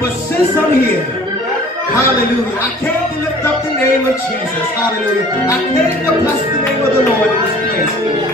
But since I'm here, hallelujah, I came to lift up the name of Jesus. Hallelujah. I came to bless the name of the Lord in this place.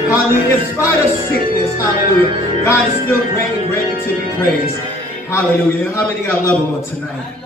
Hallelujah. In spite of sickness, hallelujah, God is still great and ready to be praised. Hallelujah. How many y'all love him on tonight?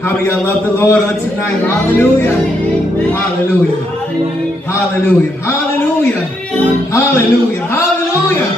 How many y'all love the Lord on tonight? Hallelujah. Hallelujah. Hallelujah. Hallelujah. Hallelujah. Hallelujah.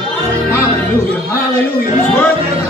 Hallelujah. Hallelujah. He's worthy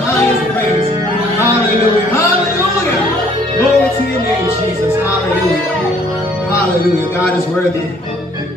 Hallelujah. God is worthy.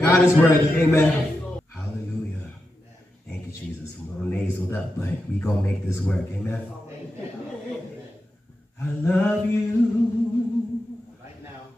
God is worthy. Amen. Hallelujah. Thank you, Jesus. I'm a little nasaled up, but we gonna make this work. Amen. I love you. Right now.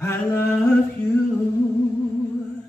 I love you.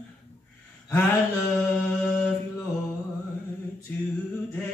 I love you, Lord, today.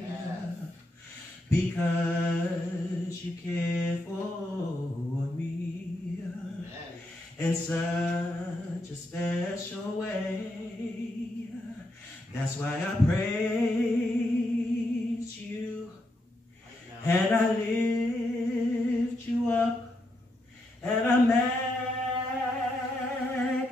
Yeah. Because in such a special way. That's why I praise you and I lift you up and I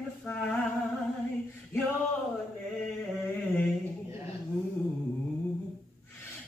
magnify your name.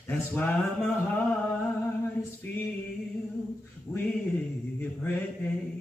That's why my heart is filled with praise.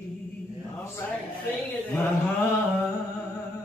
All right, sing it. My heart,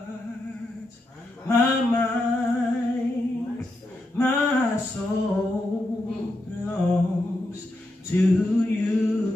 my mind, my soul belongs to you.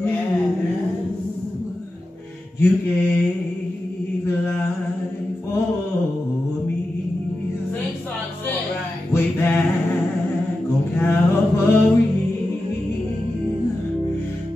You gave your life for me. Sing song, sing. Way back on Calvary.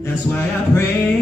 That's why I praise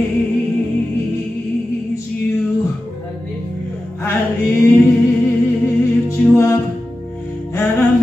up and I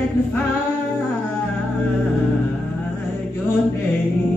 magnify your name.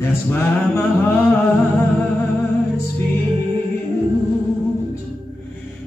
That's why my heart is filled.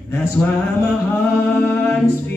That's why my heart is filled.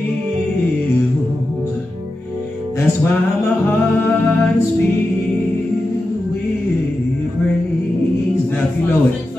That's why my heart is filled with praise. Now, if you know it,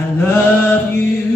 I love you.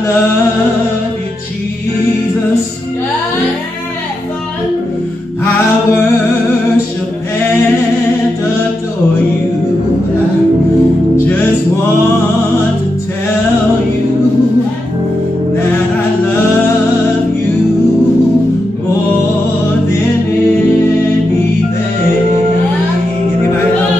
Love you, Jesus. Yes. I worship and adore you. Just want to tell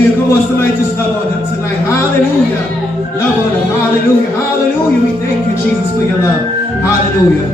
Come on, somebody just love on him tonight. Hallelujah. Love on him. Hallelujah. Hallelujah. We thank you, Jesus, for your love. Hallelujah.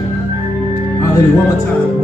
Hallelujah. One more time.